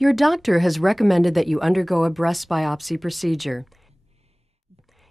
Your doctor has recommended that you undergo a breast biopsy procedure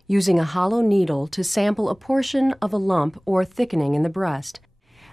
using a hollow needle to sample a portion of a lump or thickening in the breast.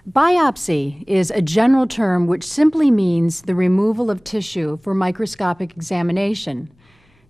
Biopsy is a general term which simply means the removal of tissue for microscopic examination.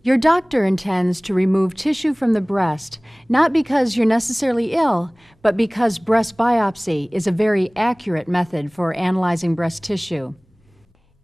Your doctor intends to remove tissue from the breast, not because you're necessarily ill, but because breast biopsy is a very accurate method for analyzing breast tissue.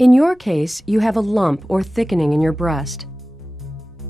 In your case, you have a lump or thickening in your breast.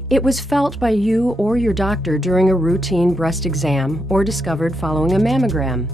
It was felt by you or your doctor during a routine breast exam or discovered following a mammogram.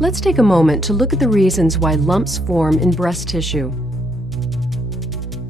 Let's take a moment to look at the reasons why lumps form in breast tissue.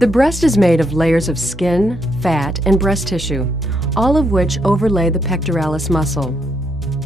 The breast is made of layers of skin, fat, and breast tissue, all of which overlay the pectoralis muscle.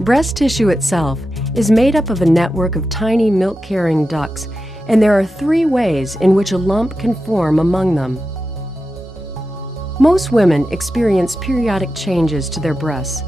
Breast tissue itself is made up of a network of tiny milk carrying ducts, and there are three ways in which a lump can form among them. Most women experience periodic changes to their breasts.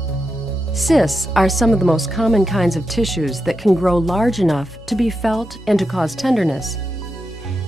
Cysts are some of the most common kinds of tissues that can grow large enough to be felt and to cause tenderness.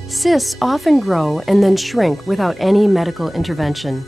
Cysts often grow and then shrink without any medical intervention.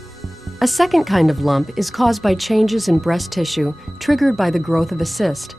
A second kind of lump is caused by changes in breast tissue triggered by the growth of a cyst.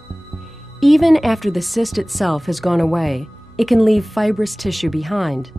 Even after the cyst itself has gone away, it can leave fibrous tissue behind.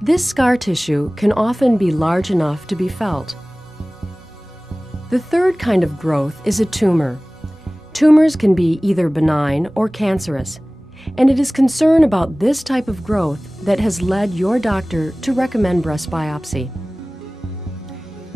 This scar tissue can often be large enough to be felt. The third kind of growth is a tumor. Tumors can be either benign or cancerous, and it is concern about this type of growth that has led your doctor to recommend breast biopsy.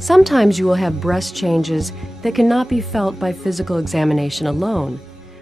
Sometimes you will have breast changes that cannot be felt by physical examination alone,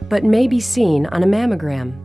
but may be seen on a mammogram.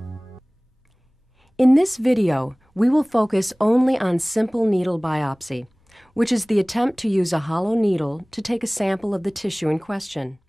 In this video, we will focus only on simple needle biopsy, which is the attempt to use a hollow needle to take a sample of the tissue in question.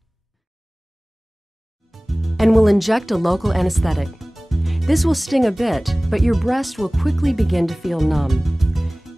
And we'll inject a local anesthetic. This will sting a bit, but your breast will quickly begin to feel numb.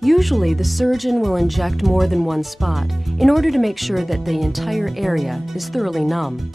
Usually, the surgeon will inject more than one spot in order to make sure that the entire area is thoroughly numb.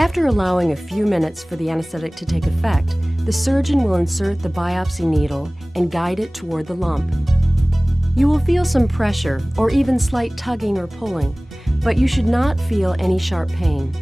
After allowing a few minutes for the anesthetic to take effect, the surgeon will insert the biopsy needle and guide it toward the lump. You will feel some pressure or even slight tugging or pulling, but you should not feel any sharp pain.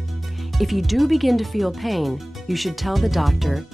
If you do begin to feel pain, you should tell the doctor.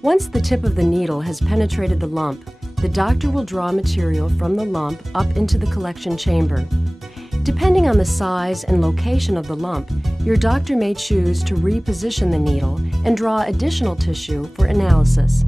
Once the tip of the needle has penetrated the lump, the doctor will draw material from the lump up into the collection chamber. Depending on the size and location of the lump, your doctor may choose to reposition the needle and draw additional tissue for analysis.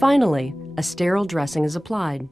Finally, a sterile dressing is applied.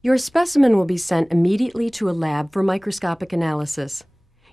Your specimen will be sent immediately to a lab for microscopic analysis.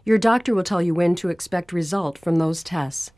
Your doctor will tell you when to expect result from those tests.